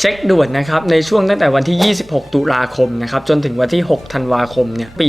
เช็คด่วนนะครับในช่วงตั้งแต่วันที่ 26 ตุลาคมนะครับจนถึงวันที่ 6 ธันวาคมเนี่ยปี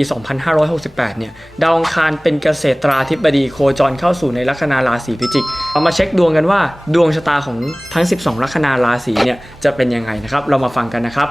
2568 เนี่ยดาวอังคารเป็นเกษตราธิบดีโคจรเข้าสู่ในลัคนาราศีพิจิกเอามาเช็คดวงกันว่าดวงชะตาของทั้ง 12 ลัคนาราศีเนี่ยจะเป็นยังไงนะครับเรามาฟังกันนะครับ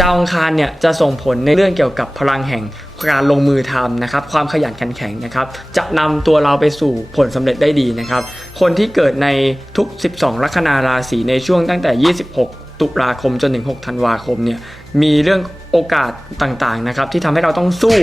ดาวอังคารเนี่ยจะส่งผลในเรื่องเกี่ยวกับพลังแห่งการลงมือทำนะครับความขยันขันแข็งนะครับจะนำตัวเราไปสู่ผลสำเร็จได้ดีนะครับคนที่เกิดในทุก 12 ลัคนาราศีในช่วงตั้งแต่ 26 ตุลาคมจนถึง 6 ธันวาคมเนี่ยมีเรื่องโอกาสต่างๆนะครับที่ทำให้เราต้องสู้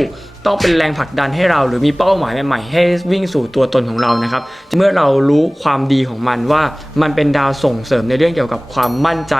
ต้องเป็นแรงผลักดันให้เรา หรือมีเป้าหมายใหม่ๆ ให้วิ่งสู่ตัวตนของเรานะครับเมื่อเรารู้ความดีของมันว่ามันเป็นดาวส่งเสริมในเรื่องเกี่ยวกับความมั่นใจ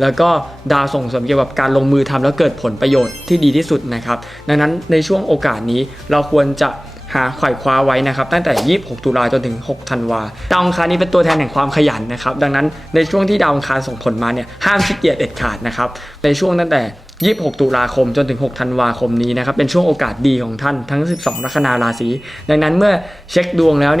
แล้วก็ดาวส่งเสริมเกี่ยวกับการลงมือทำแล้วเกิดผลประโยชน์ที่ดีที่สุดนะครับดังนั้นในช่วงโอกาสนี้เราควรจะ หาไขว่คว้าไว้นะครับตั้งแต่ 26 ตุลาจนถึง 6 ธันวาดาวองคารนี้เป็นตัวแทนแห่งความขยันนะครับดังนั้นในช่วงที่ดาวองคารส่งผลมาเนี่ยห้ามขี้เกียจเด็ดขาดนะครับในช่วงตั้งแต่ 26 ตุลาคมจนถึง 6 ธันวาคมนี้นะครับ เป็นช่วงโอกาสดีของท่านทั้ง 12 ลัคนาราศี ดังนั้นเมื่อเช็คดวงแล้วเ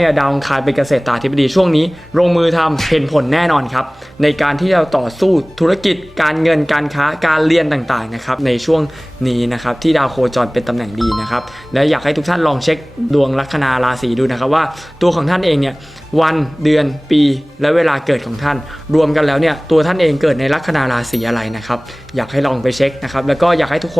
นี่ยดาวองคารเป็นเกษตรตาธิบดีช่วงนี้ลงมือทำเห็นผลแน่นอนครับ ในการที่เราต่อสู้ธุรกิจการเงินการค้าการเรียนต่างๆนะครับในช่วงนี้นะครับที่ดาวโคจรเป็นตำแหน่งดีนะครับและอยากให้ทุกท่านลองเช็คดวงลัคนาราศีดูนะครับว่าตัวของท่านเองเนี่ยวันเดือนปีและเวลาเกิดของท่าน รวมกันแล้วเนี่ยตัวท่านเองเกิดในลัคนาราศีอะไรนะครับอยากให้ลองไปเช็คนะครับแล้วก็อยากให้ทุกค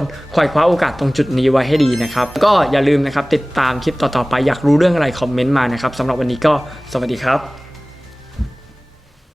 นขวายคว้าโอกาสตรงจุดนี้ไว้ให้ดีนะครับก็อย่าลืมนะครับติดตามคลิปต่อๆไปอยากรู้เรื่องอะไรคอมเมนต์มานะครับสำหรับวันนี้ก็สวัสดีครับ